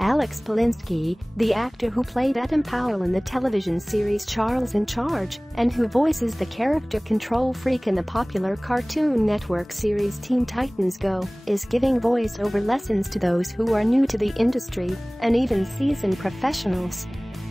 Alex Polinsky, the actor who played Adam Powell in the television series Charles in Charge and who voices the character Control Freak in the popular Cartoon Network series Teen Titans Go, is giving voice-over lessons to those who are new to the industry and even seasoned professionals.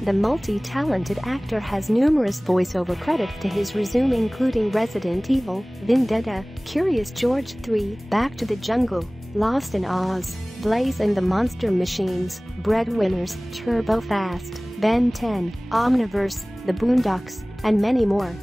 The multi-talented actor has numerous voiceover credits to his resume including Resident Evil, Vendetta, Curious George 3, Back to the Jungle, Lost in Oz, Blaze and the Monster Machines, Breadwinners, Turbo Fast, Ben 10, Omniverse, The Boondocks, and many more.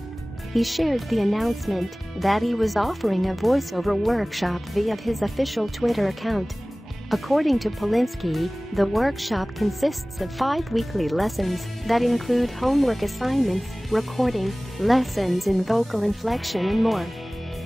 He shared the announcement that he was offering a voiceover workshop via his official Twitter account. According to Polinsky, the workshop consists of five weekly lessons that include homework assignments, recording, lessons in vocal inflection and more.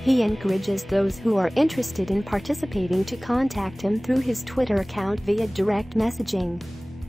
He encourages those who are interested in participating to contact him through his Twitter account via direct messaging.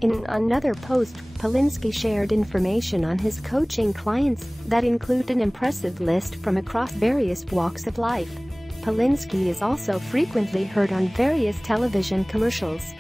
In another post, Polinsky shared information on his coaching clients that include an impressive list from across various walks of life. Polinsky is also frequently heard on various television commercials.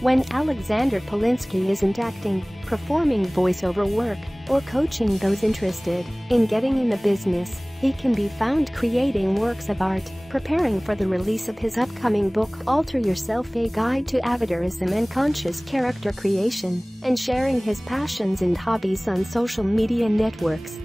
When Alexander Polinsky isn't acting, performing voiceover work, or coaching those interested in getting in the business, he can be found creating works of art, preparing for the release of his upcoming book Alter Yourself A Guide to Avatarism and Conscious Character Creation, and sharing his passions and hobbies on social media networks.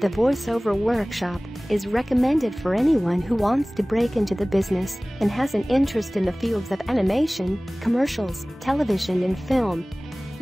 The voiceover workshop is recommended for anyone who wants to break into the business and has an interest in the fields of animation, commercials, television and film.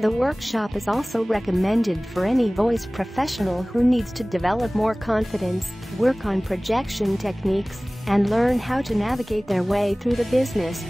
The workshop is also recommended for any voice professional who needs to develop more confidence, work on projection techniques, and learn how to navigate their way through the business.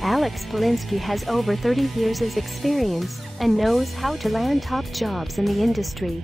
Alex Polinsky has over 30 years' experience and knows how to land top jobs in the industry.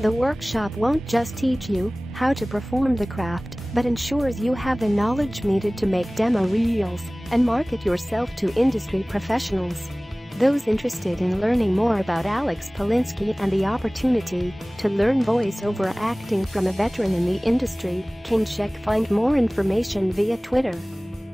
The workshop won't just teach you how to perform the craft, but ensures you have the knowledge needed to make demo reels and market yourself to industry professionals. Those interested in learning more about Alex Polinsky and the opportunity to learn voice-over acting from a veteran in the industry can check find more information via Twitter.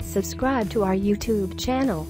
Subscribe to our YouTube channel